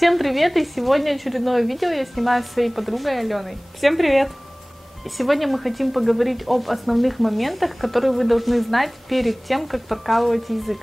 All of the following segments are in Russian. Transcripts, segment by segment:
Всем привет! И сегодня очередное видео я снимаю с своей подругой Аленой. Всем привет! Сегодня мы хотим поговорить об основных моментах, которые вы должны знать перед тем, как прокалывать язык.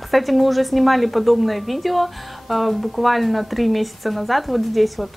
Кстати, мы уже снимали подобное видео э, буквально три месяца назад, вот здесь вот,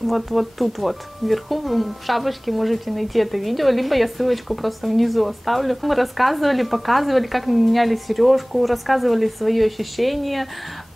вот, вот тут вот, вверху в шапочке можете найти это видео, либо я ссылочку просто внизу оставлю. Мы рассказывали, показывали, как мы меняли сережку, рассказывали свои ощущения,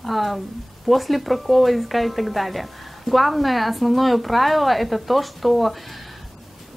э, после прокола языка и так далее. Главное, основное правило это то, что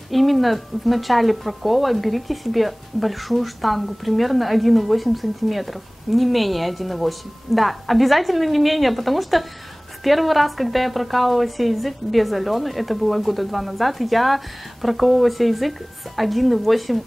именно в начале прокола берите себе большую штангу, примерно 1,8 сантиметров. Не менее 1,8. Да, обязательно не менее, потому что в первый раз, когда я прокалывала себе язык без Алены, это было года два назад, я проколола себе язык с 1,8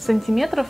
сантиметров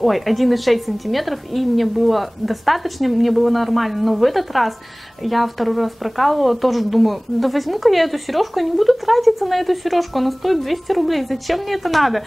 ой, 1,6 сантиметров, и мне было достаточно, мне было нормально. Но в этот раз я второй раз прокалывала, тоже думаю, да возьму-ка я эту сережку, не буду тратиться на эту сережку, она стоит 200 рублей, зачем мне это надо?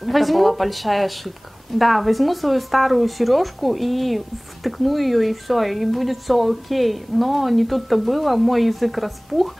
Возьму... Это была большая ошибка. Да, возьму свою старую сережку и втыкну ее, и все, и будет все окей. Но не тут-то было, мой язык распух,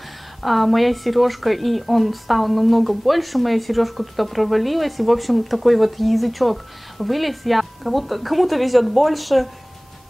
а, моя сережка, и он стал намного больше, моя сережка туда провалилась, и, в общем, такой вот язычок вылез. Я... Кому-то кому везет больше,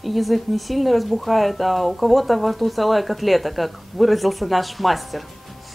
язык не сильно разбухает, а у кого-то во рту целая котлета, как выразился наш мастер.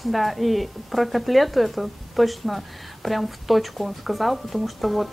Да, и про котлету это точно прям в точку он сказал, потому что вот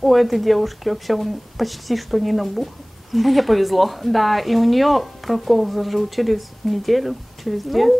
у этой девушки вообще он почти что не набух. Мне повезло. Да, и у нее прокол зажил через неделю, через две. Ну,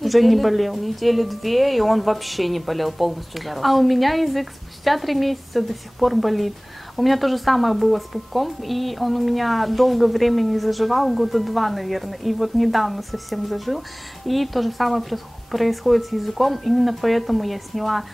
уже недели, не болел. Недели две, и он вообще не болел, полностью зарос. А у меня язык спустя три месяца до сих пор болит. У меня то же самое было с пупком, и он у меня долго времени заживал, года два, наверное, и вот недавно совсем зажил. И то же самое происходит с языком, именно поэтому я сняла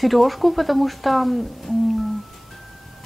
сережку, потому что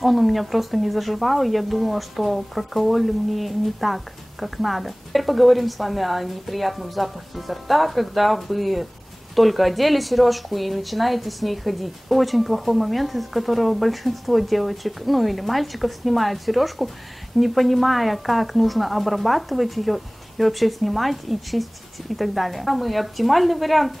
он у меня просто не заживал, я думала, что прокололи мне не так как надо. Теперь поговорим с вами о неприятном запахе изо рта, когда вы только одели сережку и начинаете с ней ходить. Очень плохой момент, из-за которого большинство девочек, ну или мальчиков снимают сережку, не понимая, как нужно обрабатывать ее и вообще снимать и чистить и так далее. Самый оптимальный вариант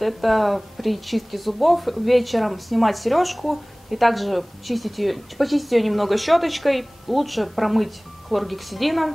это при чистке зубов вечером снимать сережку и также чистить ее, почистить ее немного щеточкой, лучше промыть хлоргексидином,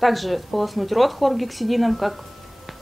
также сполоснуть рот хлоргексидином, как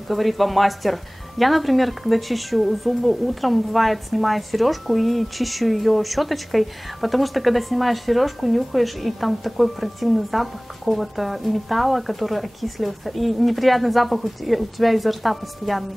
говорит вам мастер. Я, например, когда чищу зубы утром, бывает, снимаю сережку и чищу ее щеточкой, потому что когда снимаешь сережку, нюхаешь, и там такой противный запах какого-то металла, который окислился, и неприятный запах у тебя изо рта постоянный.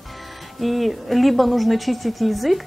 И либо нужно чистить язык,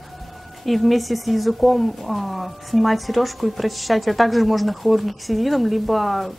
и вместе с языком э, снимать сережку и прочищать ее. Также можно хлоргексидином, либо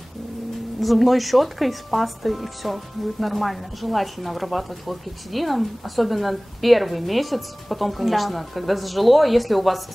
зубной щеткой с пастой, и все, будет нормально. Желательно обрабатывать хлоргексидином, особенно первый месяц, потом, конечно, да. когда зажило, если у вас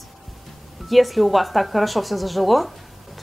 если у вас так хорошо все зажило,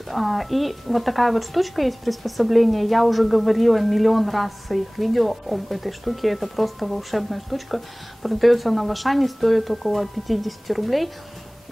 а, и вот такая вот штучка есть приспособление. Я уже говорила миллион раз в своих видео об этой штуке. Это просто волшебная штучка. Продается она в Ашане, стоит около 50 рублей.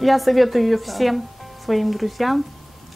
Я советую ее всем да. своим друзьям.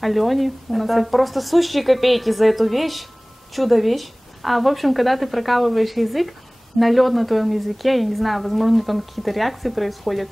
Алене. У нас это просто сущие копейки за эту вещь. Чудо-вещь. А в общем, когда ты прокалываешь язык, налет на твоем языке, я не знаю, возможно, там какие-то реакции происходят,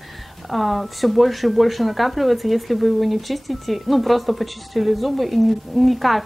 э, все больше и больше накапливается, если вы его не чистите, ну, просто почистили зубы и ни, никак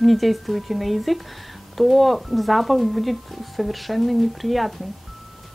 не действуете на язык, то запах будет совершенно неприятный.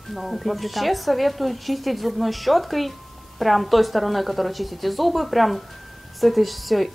Но вообще языка. советую чистить зубной щеткой, прям той стороной, которой чистите зубы, прям с этой всей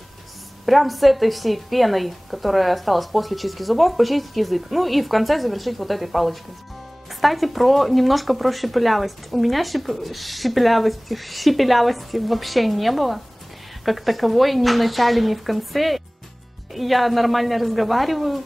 прям с этой всей пеной, которая осталась после чистки зубов, почистить язык. Ну и в конце завершить вот этой палочкой. Кстати, про немножко про щепелявость. У меня щеп, щепелявости, щепелявости вообще не было, как таковой, ни в начале, ни в конце. Я нормально разговариваю,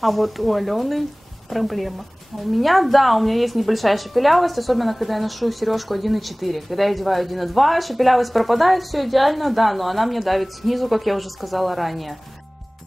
а вот у Алены проблема. У меня, да, у меня есть небольшая шепелявость, особенно когда я ношу сережку 1.4. Когда я одеваю 1.2, шепелявость пропадает, все идеально, да, но она мне давит снизу, как я уже сказала ранее.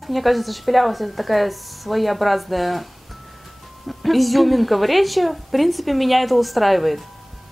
Мне кажется, шепелявость это такая своеобразная изюминка в речи. В принципе, меня это устраивает.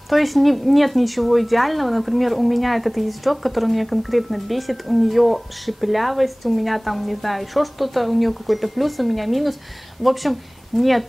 То есть не, нет ничего идеального. Например, у меня этот язычок, который меня конкретно бесит, у нее шепелявость, у меня там, не знаю, еще что-то, у нее какой-то плюс, у меня минус. В общем, нет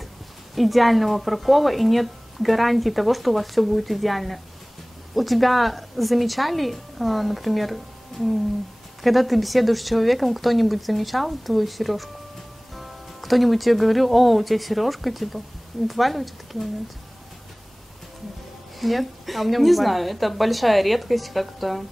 идеального прокова и нет гарантии того, что у вас все будет идеально. У тебя замечали, э, например, когда ты беседуешь с человеком, кто-нибудь замечал твою сережку? Кто-нибудь тебе говорил, о, у тебя сережка, типа. Бывали у тебя такие моменты? Нет? А у меня Не бывали. знаю, это большая редкость, как-то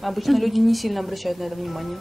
обычно люди не сильно обращают на это внимание.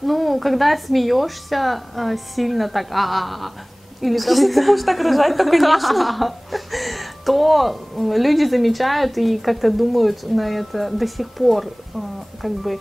Ну, когда смеешься э, сильно так, а или Если ты будешь так рожать, то, конечно. то люди замечают и как-то думают на это до сих пор, э, как бы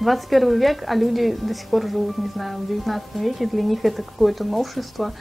21 век, а люди до сих пор живут, не знаю, в 19 веке, для них это какое-то новшество.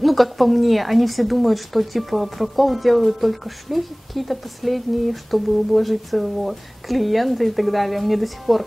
Ну, как по мне, они все думают, что типа прокол делают только шлюхи какие-то последние, чтобы ублажить своего клиента и так далее. Мне до сих пор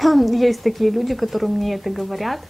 есть такие люди, которые мне это говорят.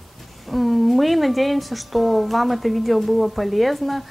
Мы надеемся, что вам это видео было полезно.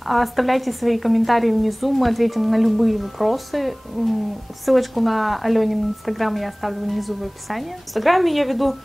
Оставляйте свои комментарии внизу, мы ответим на любые вопросы. Ссылочку на Аленин инстаграм я оставлю внизу в описании. В Инстаграме я веду,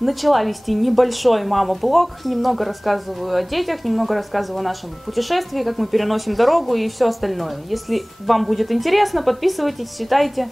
начала вести небольшой мама-блог, немного рассказываю о детях, немного рассказываю о нашем путешествии, как мы переносим дорогу и все остальное. Если вам будет интересно, подписывайтесь, читайте.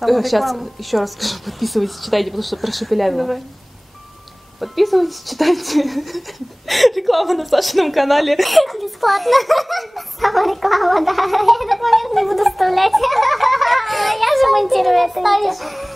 Самореклама. Сейчас еще раз скажу, подписывайтесь, читайте, потому что прошепелявила. Давай. Подписывайтесь, читайте. Реклама на Сашином канале. Бесплатно. Сама реклама, да. Я этот момент не буду вставлять. Я же монтирую это видео,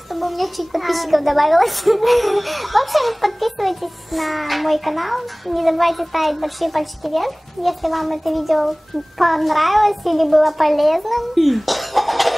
чтобы у меня чуть подписчиков добавилось. В общем, подписывайтесь на мой канал. Не забывайте ставить большие пальчики вверх, если вам это видео понравилось или было полезным.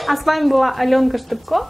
А с вами была Аленка Штыбко.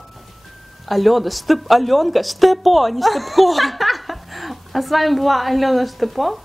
Алена, Штеп, Аленка, Штепо, а не Штепко. А с вами была Алена Штепо.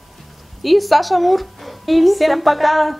И Саша Мур. И всем Всем пока.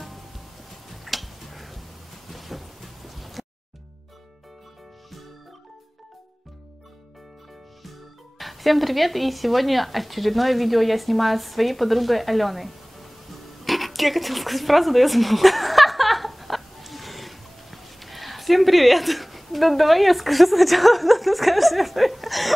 Всем привет! И сегодня очередное видео я снимаю со своей подругой Аленой. Я хотела сказать фразу, но я забыла. Всем привет. Да давай я скажу сначала, а ты скажешь.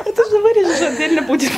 Это же вырежешь, отдельно будет.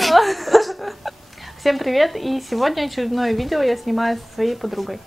Всем привет! И сегодня очередное видео я снимаю со своей подругой.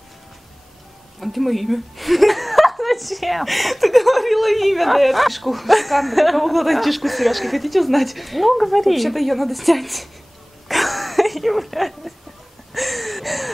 А где мое имя? Зачем? Ты говорила имя до этого. Чешку. Камера, кого гладать чешку с сережкой? Хотите узнать? Ну, говори. Вообще-то ее надо снять.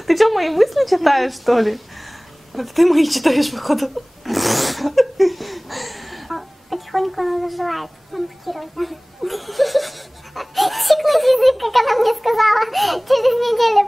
Ты что, мои мысли читаешь, что ли? Это ты мои читаешь, походу. Она заживает. Ампутировать. Чикнуть язык, как она мне сказала, через неделю.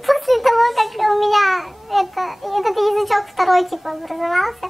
После того, как у меня это, этот язычок второй типа образовался,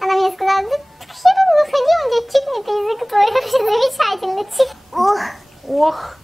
она мне сказала, да так херу выходи, он тебе чикнет, язык твой вообще замечательно. Чик. Ох, Ох,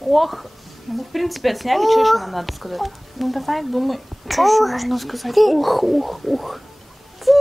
ох. Ну, в принципе, отсняли, что еще нам надо сказать? Ну давай думай, что еще можно сказать. Ух, ух, ух.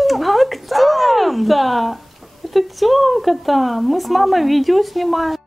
Как там? Да. Это Тёмка там. Мы с мамой видео снимаем.